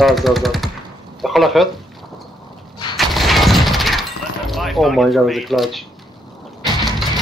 זז, זז, זז. אתה יכול לחיות? Five אומייגאד, איזה. קלאץ'.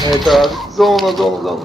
הייתה זונה, זונה, זונה.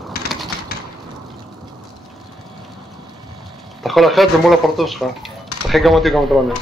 אתה יכול לחיות זה מול הפרצוף שלך. תחי גם אותי גם את רוני.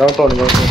גם את רוני, גם את רוני.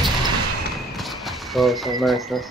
טוב, נייס, נייס.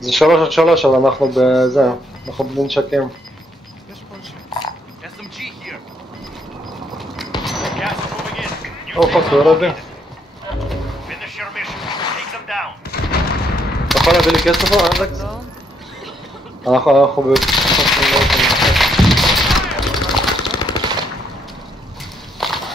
זה שלוש עד שלוש, אבל אנחנו בזה, אנחנו בנשקים. Oh, fuck, we're all there. Finish your mission. Take them down. أخونا بيلي كيسفة عندك؟ أنا أخو أخو بيلي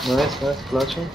نايس نايس بلاتشن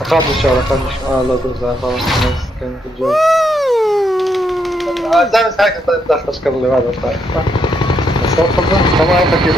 أخذ الشغل أخذ الشغل آه لا دوز خلاص نايس كان في الجو دايما ساكت داخل أشكال اللي بعده طيب بس هو خلصان طبعا أكيد